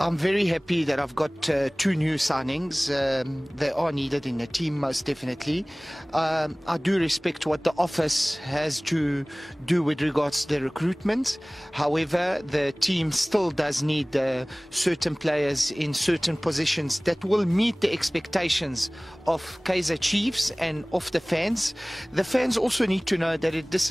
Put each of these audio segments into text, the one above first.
I'm very happy that I've got uh, two new signings. Um, they are needed in the team, most definitely. Um, I do respect what the office has to do with regards to the recruitment. However, the team still does need uh, certain players in certain positions that will meet the expectations of Kaizer Chiefs and of the fans. The fans also need to know that it, this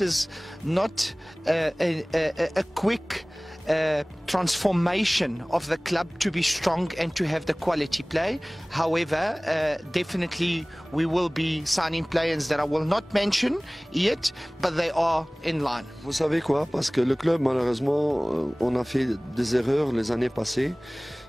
is not uh, a, a, a quick uh, transformation of the club to be strong and to have the quality play. However, uh, definitely we will be signing players that I will not mention yet, but they are in line. Vous savez quoi? Parce que le club, malheureusement, euh, on a fait des erreurs les années passées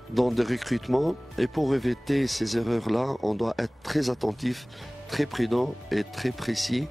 dans des recrutements. Et pour éviter ces erreurs-là, on doit être très attentif, très prudent et très précis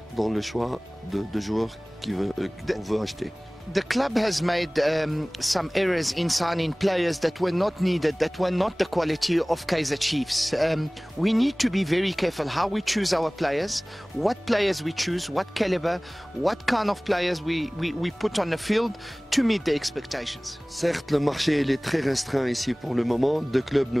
dans le choix de, de joueurs qu'on veut, euh, qu'on veut acheter. The club has made um, some errors in signing players that were not needed, that were not the quality of Kaiser Chiefs. Um, we need to be very careful how we choose our players, what players we choose, what caliber, what kind of players we, we, we put on the field to meet the expectations. Certes, le marché il est très restreint ici pour le moment. Deux clubs ne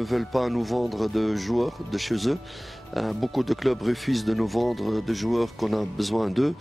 veulent pas nous vendre de joueurs de chez eux. Euh, beaucoup de clubs refusent de nous vendre de joueurs qu'on a besoin d'eux.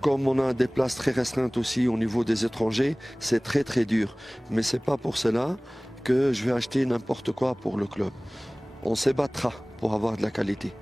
Comme on a des places très restreintes aussi au niveau des étrangers, c'est très très dur. Mais c'est pas pour cela que je vais acheter n'importe quoi pour le club. On se battra pour avoir de la qualité.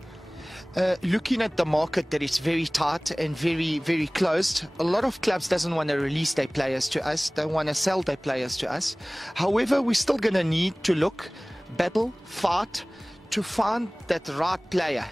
Uh, looking at the market that is very tight and very very closed a lot of clubs doesn't want to release their players to us don't want to sell their players to us however we're still going to need to look battle fight to find that right player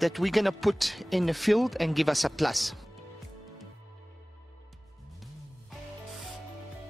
that we're going to put in the field and give us a plus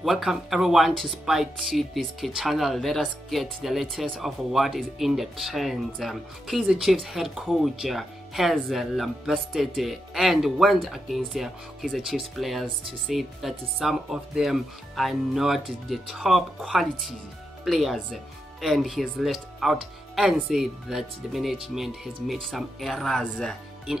Welcome everyone to Spy this channel. Let us get the latest of what is in the trends. Um, Kaizer Chiefs head coach uh, has uh, lambasted uh, and went against uh, Kaizer Chiefs players to say that some of them are not the top quality players and he has left out and said that the management has made some errors in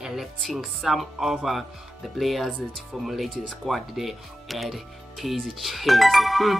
electing some of uh, the players to formulate the squad there at Kaizer Chiefs. Hmm.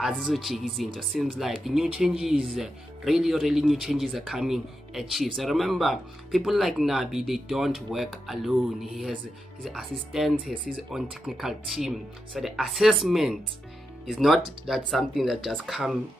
azizojika izinto seems like new changes really really new changes are coming at chiefs i remember people like nabi they don't work alone he has his assistants he has his own technical team so the assessment is not that something that just come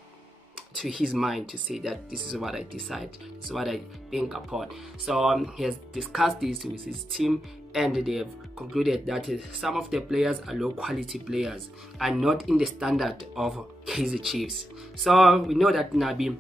to his mind to say that this is what I decide, this is what I think upon. So um, he has discussed this with his team and they have concluded that some of the players are low quality players and not in the standard of Kaizer Chiefs. So we know that Nabi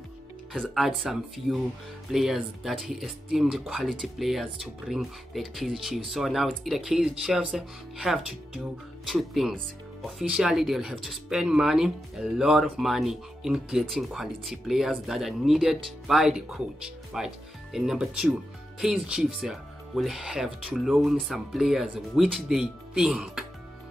has added some few players that he esteemed quality players to bring that Kaizer Chiefs. So now it's either Kaizer Chiefs have to do two things officially they'll have to spend money a lot of money in getting quality players that are needed by the coach right? And number two Kaizer Chiefs uh, will have to loan some players which they think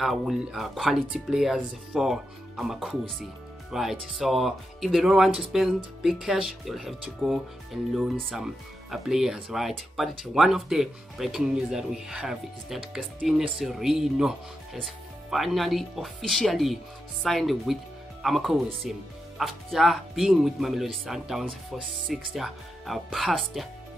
are will, quality players for Amakosi right? So if they don't want to spend big cash they'll have to go and loan some uh, players right? But one of the breaking news that we have is that Gaston Sirino has finally officially signed with Amakosi after being with Mamelodi Sundowns for six uh, past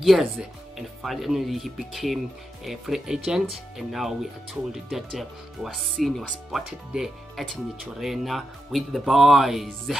years. And finally he became a free agent and now we are told that uh, was seen was spotted there at Naturena with the boys.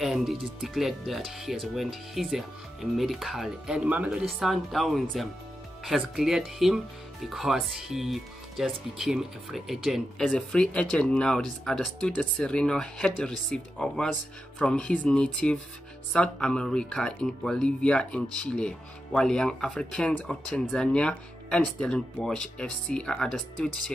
And it is declared that he has went his uh, medical and Mamelodi Sundowns um, has cleared him because he just became a free agent. As a free agent now, it is understood that Sirino had received offers from his native South America in Bolivia and Chile, while young Africans of Tanzania and Stellenbosch FC are understood to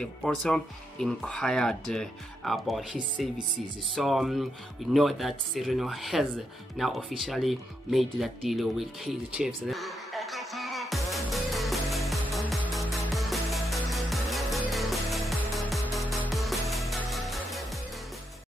have also inquired uh, about his services. So um, we know that Sirino has now officially made that deal with Kaizer Chiefs.